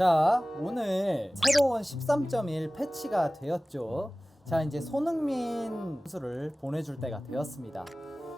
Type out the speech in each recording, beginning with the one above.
자, 오늘 새로운 13.1 패치가 되었죠. 자, 이제 손흥민 선수를 보내줄 때가 되었습니다.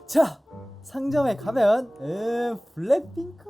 자, 상점에 가면, 음, 블랙핑크,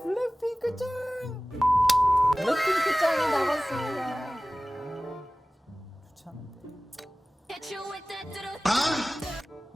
블랙핑크 짱, 블랙핑크 짱이. 아, with that do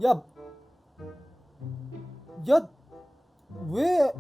야, 야, 왜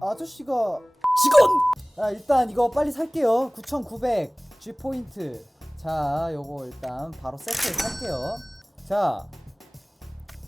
아저씨가 직원? 아 일단 이거 빨리 살게요. 9,900 G 포인트. 자, 요거 일단 바로 세트에 살게요. 자,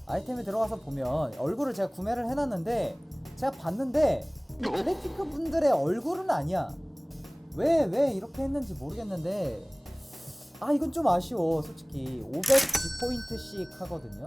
아이템에 들어가서 보면 얼굴을 제가 구매를 해놨는데 제가 봤는데 이 블랙핑크 분들의 얼굴은 아니야. 왜 왜 이렇게 했는지 모르겠는데 아 이건 좀 아쉬워 솔직히 500 G 포인트씩 하거든요.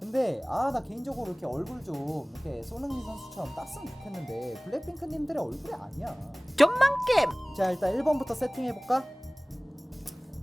근데 아 나 개인적으로 이렇게 얼굴 좀 이렇게 손흥민 선수처럼 땄으면 좋겠는데 블랙핑크님들의 얼굴이 아니야. 좀만 게임 자 일단 1번부터 세팅해 볼까?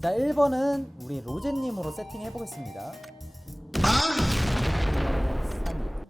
자 1번은 우리 로제님으로 세팅해 보겠습니다.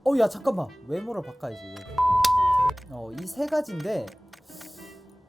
어야 잠깐만 외모를 바꿔야지. 어이 세 가지인데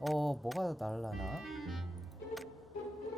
어 뭐가 날라나?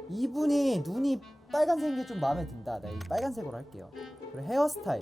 이분이 눈이 빨간색인 게좀 마음에 든다. 나이 빨간색으로 할게요. 그리고 헤어스타일.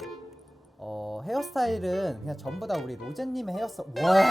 어 헤어스타일은 그냥 전부 다 우리 로제님의 헤어스타일. 와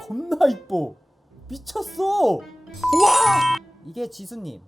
겁나 이뻐. 미쳤어. 와 이게 지수님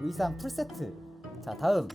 의상 풀 세트. 자 다음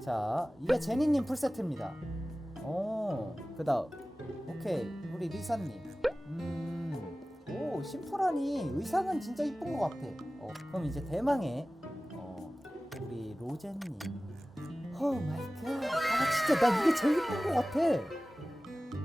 자 이게 제니님 풀 세트입니다. 어 그 다음 오케이 우리 리사님. 음 오 심플하니 의상은 진짜 이쁜 것 같아. 어 그럼 이제 대망의 어 우리 로제님. 오 마이 갓. 아 진짜 나 이게 제일 이쁜 것 같아.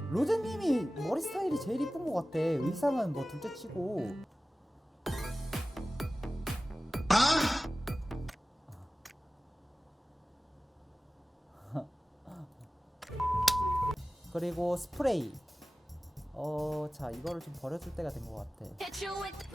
로제님이 머리 스타일이 제일 이쁜 것 같아. 의상은 뭐 둘째 치고. 그리고 스프레이. 어, 자 이거를 좀 버려줄 때가 된 것 같아. With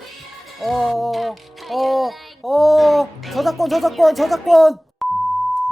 어, 어, 어, 저작권, 저작권, 저작권.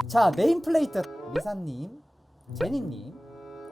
자, 네임 플레이트 리사님, 제니님,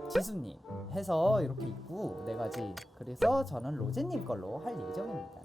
지수님 해서 이렇게 있고 네 가지. 그래서 저는 로제님 걸로 할 예정입니다.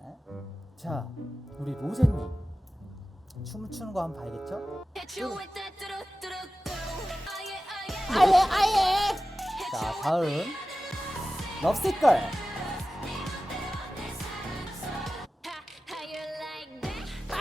자, 우리 로제님 춤을 추는 거 한번 봐야겠죠? 아예 아예 자, 다음 럽스티걸.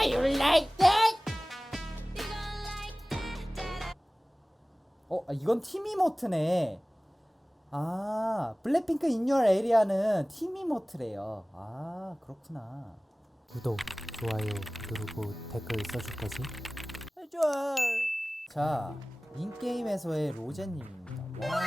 You like that? 어, 아, 이건 팀이모트네. 아, 블랙핑크 인유얼 에리아는 팀이모트래요. 아, 그렇구나. 구독, 좋아요 누르고 댓글 써줄 거지? 좋아. 자, 인게임에서의 로제님입니다. 와,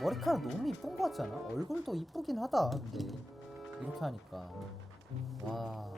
머리카락 너무 이쁜 것 같지 않아? 얼굴도 이쁘긴 하다. 근데 이렇게 하니까 와,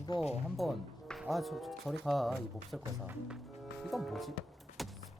이거 한번 아, 저, 저 저 리 가. 이 몹쓸 거사. 이건 뭐지?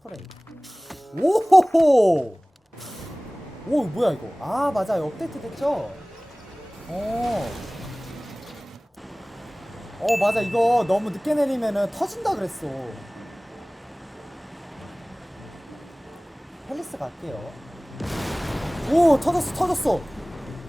스프레이. 오호호. 오, 뭐야 이거? 아, 맞아요. 업데이트 됐죠? 어. 어 맞아 이거 너무 늦게 내리면은 터진다 그랬어 펠리스 갈게요 오 터졌어 터졌어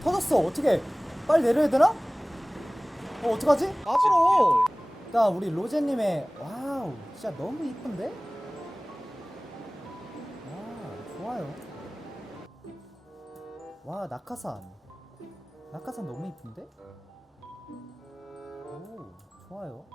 터졌어 어떻게 빨리 내려야 되나? 어 어떡하지? 앞으로! 일단 우리 로제님의 와우 진짜 너무 이쁜데? 와 좋아요. 와 낙하산. 낙하산 너무 이쁜데? 오 좋아요.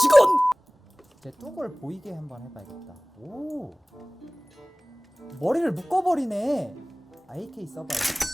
직원! 제 뚝을 보이게 한번 해봐야겠다. 오! 머리를 묶어버리네. AK 써봐야겠다.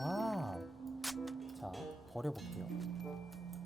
와 자 버려볼게요.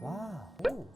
와 오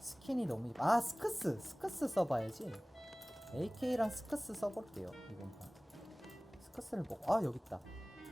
스킨이 너무 이뻐. 아 스크스 스크스 써봐야지. AK랑 스크스 써볼게요 이번 판. 스크스를 먹.. 아자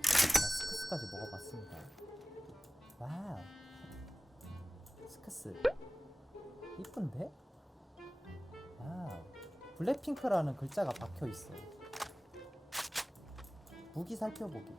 스크스까지 먹어봤습니다. 와우. 스크스. 이쁜데? 와우. 블랙핑크라는 글자가 박혀있어 무기 살펴보기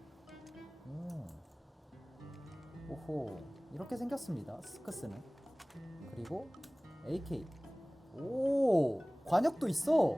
음. 오호 이렇게 생겼습니다 스크스는 그리고 AK 오 관역도 있어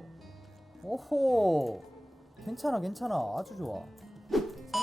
오호 괜찮아 괜찮아 아주 좋아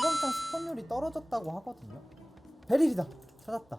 성광탄 스폰율이 떨어졌다고 하거든요. 베릴이다. 찾았다.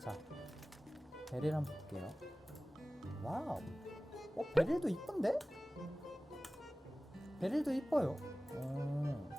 자, 베릴 한번 볼게요. 와우. 어, 베릴도 이쁜데? 베릴도 이뻐요. 음.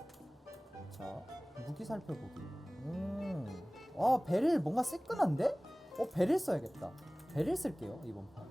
자, 무기 살펴보기. 음. 아, 베릴 뭔가 새끈한데? 어, 베릴 써야겠다. 베릴 쓸게요, 이번 판.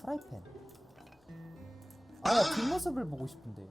프라이팬. 아, 나 뒷모습을 보고 싶은데.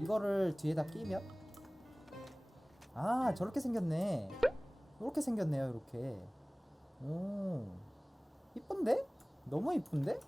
이거를 뒤에다 끼면? 아, 저렇게 생겼네. 이렇게 생겼네요, 이렇게. 오. 이쁜데? 너무 이쁜데?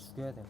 죽여야 되고.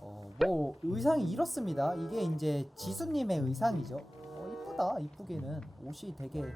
어, 뭐 의상이 이렇습니다. 이게 이제 지수님의 의상이죠. 어, 이쁘다. 이쁘게는 옷이 되게.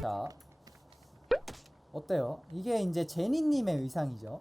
자, 어때요? 이게 이제 제니님의 의상이죠.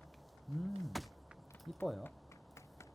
음, 이뻐요.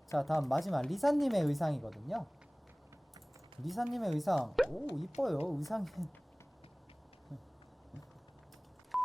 자, 다음 마지막 리사님의 의상이거든요. 리사님의 의상, 오 이뻐요. 의상이.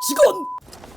직원.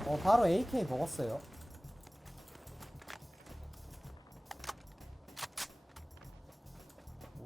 어, 바로 AK 먹었어요.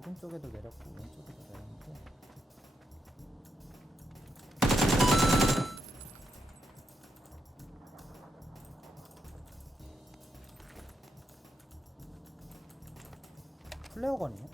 오른쪽에도 내렸고 플레어건이네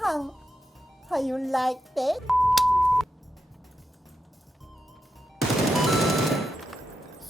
How? How you like that?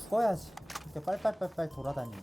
죽어야지 이렇게 빨빨빨빨 돌아다니네.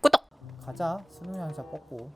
꾸덕. 가자 수능양자 뽑고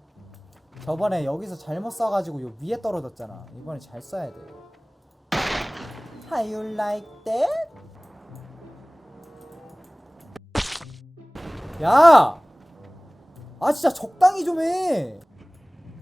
저번에 여기서 잘못 쏴가지고 요 위에 떨어졌잖아 이번에 잘 쏴야 돼 How you like that? 야! 아 진짜 적당히 좀 해.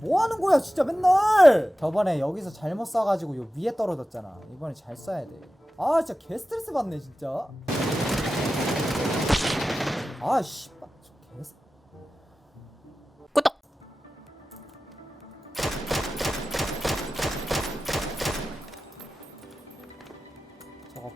뭐 하는 거야 진짜 맨날? 저번에 여기서 잘못 쏴가지고 요 위에 떨어졌잖아. 이번에 잘 쏴야 돼 아 진짜 개 스트레스 받네 진짜. 아씨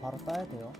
바로 따야 돼요.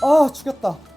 아 죽였다.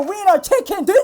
위너 위너 치킨 디너.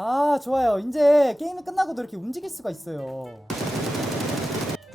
아 좋아요 이제 게임이 끝나고도 이렇게 움직일 수가 있어요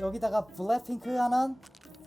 여기다가 블랙핑크 하나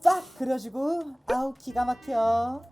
딱 그려주고 아우 기가 막혀.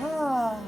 아.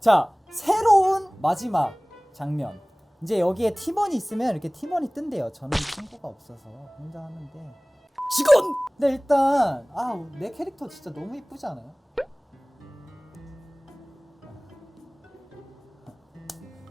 자 새로운 마지막 장면 이제 여기에 팀원이 있으면 이렇게 팀원이 뜬대요 저는 친구가 없어서 혼자 하는데 직원! 근데 일단 아 내 캐릭터 진짜 너무 이쁘지 않아요?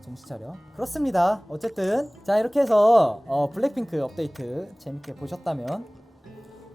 정신 차려. 그렇습니다. 어쨌든 자 이렇게 해서 어, 블랙핑크 업데이트 재밌게 보셨다면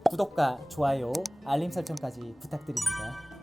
구독과 좋아요, 알림 설정까지 부탁드립니다.